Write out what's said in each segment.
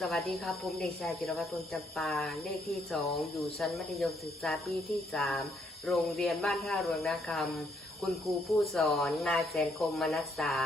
สวัสดีครับ ผมเด็กชายจิรวัตรพงจำปา เลขที่สองอยู่ชั้นมัธยมศึกษาปีที่สามโรงเรียนบ้านท่าหลวงนาคำคุณครูผู้สอนนายแสนคมมนัสสา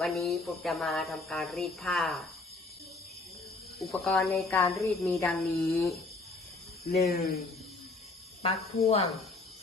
วันนี้ผมจะมาทำการรีดผ้า อุปกรณ์ในการรีดมีดังนี้หนึ่งปลั๊กพ่วง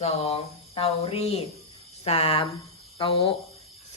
สองเตารีดสามโต๊ะ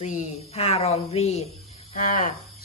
สี่ผ้ารองรีดห้า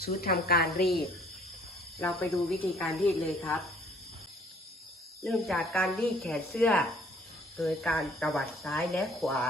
ชุดทำการรีด เราไปดูวิธีการรีดเลยครับ เริ่มจากการรีดแขนเสื้อ โดยการตวัดซ้ายและขวา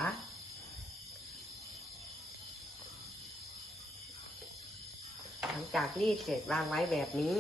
หลังจากรีดเสร็จวางไว้แบบนี้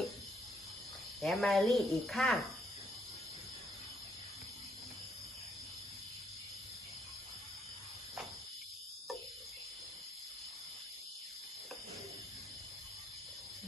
แล้วมารีดอีกข้าง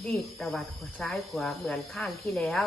รีดตวัดขวาซ้ายขวาเหมือนข้างที่แล้ว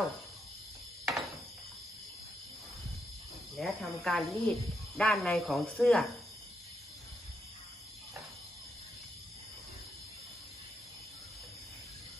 และทำการรีดด้านในของเสื้อ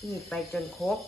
รีดไปจนครบ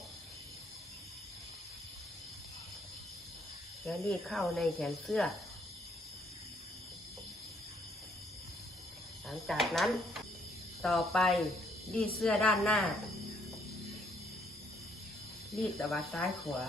แล้วรีดเข้าในแขนเสื้อ หลังจากนั้นต่อไปรีดเสื้อด้านหน้า รีดตวัดซ้ายขวา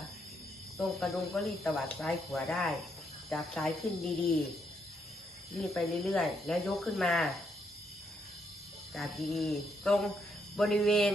ตรงกระดุมก็รีดตวัดซ้ายขวาได้ จับซ้ายขึ้นดีๆ รีดไปเรื่อยๆ แล้วยกขึ้นมา จับดีๆ ตรงบริเวณ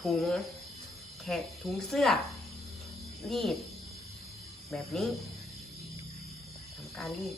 ถุงแขนถุงเสื้อ รีด แบบนี้ทำการรีด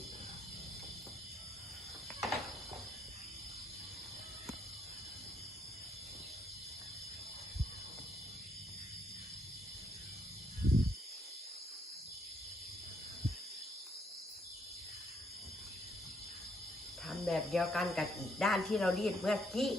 แบบเดียวกันกับอีกด้านที่เรารีดเมื่อกี้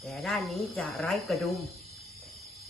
แต่ด้านนี้จะไร้กระดุม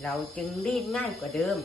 เราจึงรีดง่ายกว่าเดิม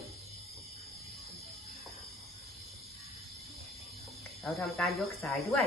เราทำการยกสายด้วย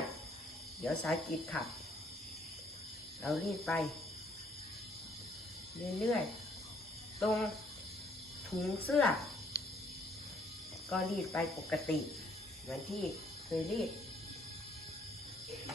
เดี๋ยวสายกิดขับ เรารีดไป เรื่อยๆ ตรงถุงเสื้อ ก็รีดไปปกติ เหมือนที่เคยรีด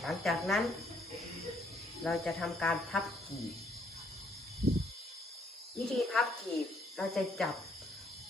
หลังจากนั้น เราจะทำการพับกีบ วิธีพับกีบเราจะจับ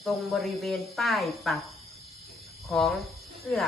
ตรงบริเวณป้ายปักของเสื้อ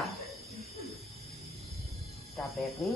จับแบบนี้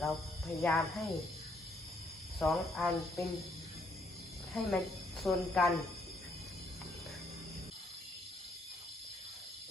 เราพยายามให้สองอันเป็นให้มันชนกัน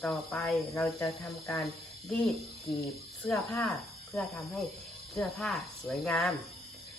ต่อไปเราจะทำการรีดกีบเสื้อผ้าเพื่อทำให้เสื้อผ้าสวยงาม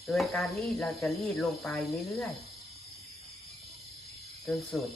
โดยการรีดเราจะรีดลงไปเรื่อยๆจนสุด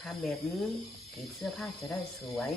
ทำแบบนี้กีบเสื้อผ้าจะได้สวย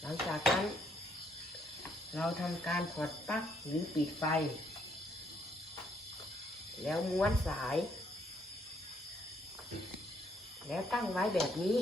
หลังจากนั้น เราทำการถอดปลั๊กหรือปิดไฟ แล้วม้วนสาย แล้วตั้งไว้แบบนี้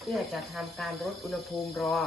เพื่อจะทำการลดอุณหภูมิรอ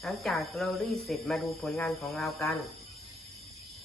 หลังจากเรารีดเสร็จมาดูผลงานของเรากัน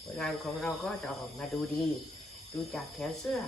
ผลงานของเราก็จะออกมาดูดี ดูจากแขนเสื้อ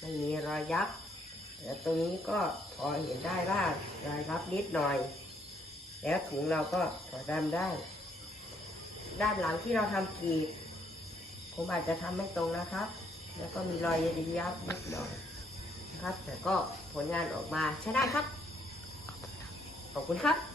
ไม่มีรอยยับแต่ตรงนี้ก็พอเห็นได้ว่ารอยยับนิดหน่อย แล้วถุงเราก็ถอดดำได้ ด้านหลังที่เราทำกรีดผมอาจจะทำไม่ตรงนะครับ แล้วก็มีรอยยับนิดหน่อย นะครับ แต่ก็ผลงานออกมาใช้ได้ครับ ขอบคุณครับ